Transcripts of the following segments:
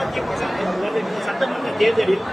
அதிமுக சட்டமன்ற தேர்தலில்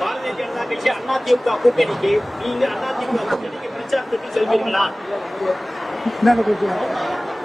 பாரதிய ஜனதா கட்சி அதிமுக கூட்டணிக்கு நீங்க அதிமுக கூட்டணிக்கு பிரச்சாரத்துக்கு செல்வீர்களா?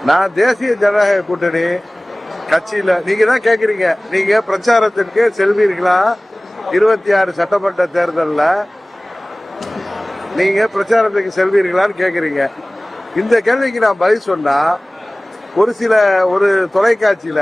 நான் தேசிய ஜனநாயக கூட்டணி கட்சியில நீங்க தான் கேக்குறீங்க. நீங்க பிரச்சாரத்திற்கு செல்வீர்களா? இருபத்தி ஆறு சட்டமன்ற தேர்தலில் நீங்க பிரச்சாரத்துக்கு செல்வீர்களான்னு கேக்குறீங்க. இந்த கேள்விக்கு நான் பதில் சொன்னா ஒரு சில ஒரு தொலைக்காட்சியில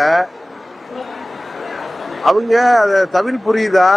அவங்க அதை தமிழ் புரியுதா?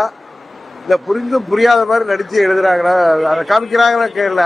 இல்ல புரிந்தும் புரியாத மாதிரி நடிச்சு எழுதுறாங்களா? அதை காமிக்கிறாங்களா கேட்கல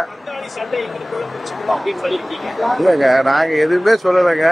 இல்லைங்க நாங்க எதுவுமே சொல்லலைங்க.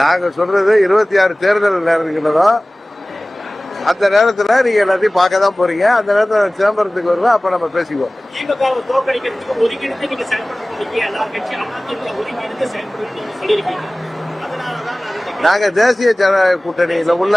நாங்க சொல்றது இருபத்தி ஆறு தேர்தல் நேரங்கிறதோ அந்த நேரத்துல நீங்க எல்லாத்தையும் பார்க்க தான் போறீங்க. அந்த நேரத்துல சிதம்பரத்துக்கு வருவேன் அப்ப நம்ம பேசிக்குவோம். திமுகவை தோற்கடிக்கிறதுக்கு ஒருங்கிணைந்து நீங்க செயல்பட போறீங்க. எல்லா கட்சியும் அதிமுக ஒருங்கிணைந்து செயல்படும் நீங்க சொல்லியிருக்கீங்க. அதனாலதான் நான் இந்த நாங்க தேசிய ஜனநாயக கூட்டணியில உள்ள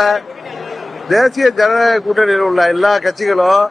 தேசிய ஜனநாயக கூட்டணியில் உள்ள எல்லா கட்சிகளும்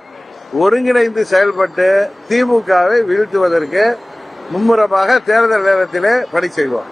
ஒருங்கிணைந்து செயல்பட்டு திமுகவை வீழ்த்துவதற்கு மும்முரமாக தேர்தல் நேரத்திலே பணி செய்வோம்.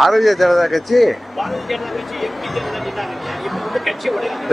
பாரதிய ஜனதா கட்சி?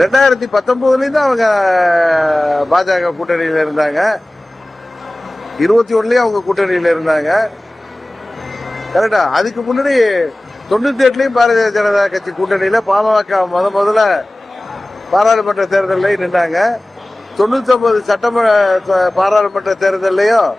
ரெண்டாயிரத்தி பத்தொன்பதுலயும் தான் அவங்க பாஜக கூட்டணியில இருந்தாங்க. இருபத்தி ஒண்ணுலயும் அவங்க கூட்டணியில இருந்தாங்க. கரெக்டா? அதுக்கு முன்னாடி தொண்ணூத்தி எட்டுலயும் பாரதிய ஜனதா கட்சி கூட்டணியில பாமக முத முதல்ல பாராளுமன்ற தேர்தலையும் நின்றாங்க தொண்ணூத்தி ஒன்பது சட்டமன்ற பாராளுமன்ற தேர்தலையும்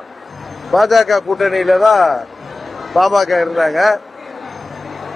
பாஜக கூட்டணியில தான் பாமக இருந்தாங்க.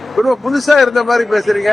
இப்ப புதுசா இருந்த மாதிரி பேசுறீங்க.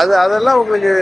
அது அதெல்லாம் உங்களுக்கு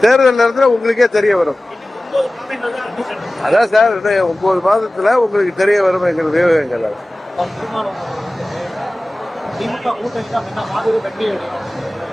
தேர்தல் நேரத்தில் உங்களுக்கே தெரிய வரும். அதான் சார் ஒன்பது மாதத்துல உங்களுக்கு தெரிய வரும் எங்கள் விவேகங்கள்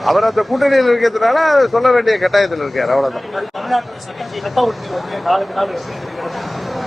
அவர் அந்த கூட்டணியில் இருக்கிறதுனால அதை சொல்ல வேண்டிய கட்டாயத்தில் இருக்கார் அவ்வளவுதான்.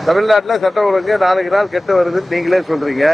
தமிழ்நாட்டில் சட்ட ஒழுங்கு நாளைக்கு நாளுக்கு நாள் கெட்டு வருதுன்னு நீங்களே சொல்றீங்க.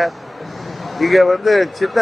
இங்க வந்து சின்ன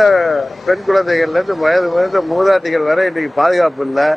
பெண் குழந்தைகள்ல இருந்து வயது வயது மூதாட்டிகள் வரை இன்னைக்கு பாதுகாப்பு இல்லை.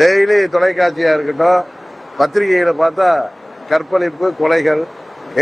டெய்லி தொலைக்காட்சியா இருக்கட்டும் பத்திரிகைகளை பார்த்தா கற்பழிப்பு கொலைகள்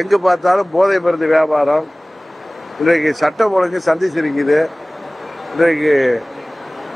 எங்கு பார்த்தாலும் போதை மருந்து வியாபாரம். இன்றைக்கு சட்டம் ஒழுங்கு சந்திச்சிருக்குது இன்றைக்கு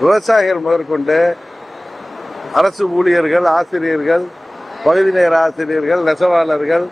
விவசாயிகள் முதற்கொண்டு அரசு ஊழியர்கள் ஆசிரியர்கள் பகுதி நேர ஆசிரியர்கள் நெசவாளர்கள்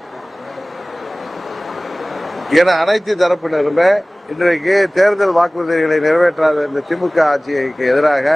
என அனைத்து தரப்பினருமே இன்றைக்கு தேர்தல் வாக்குறுதிகளை நிறைவேற்றாத இந்த திமுக ஆட்சிக்கு எதிராக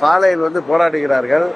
சாலையில் வந்து போராடுகிறார்கள்.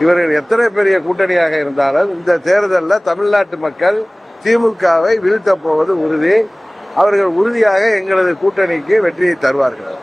இவர்கள் எத்தனை பெரிய கூட்டணியாக இருந்தாலும் இந்த தேர்தலில் தமிழ்நாட்டு மக்கள் திமுகவை வீழ்த்தப் போவது உறுதி. அவர்கள் உறுதியாக எங்களது கூட்டணிக்கு வெற்றியை தருவார்கள்.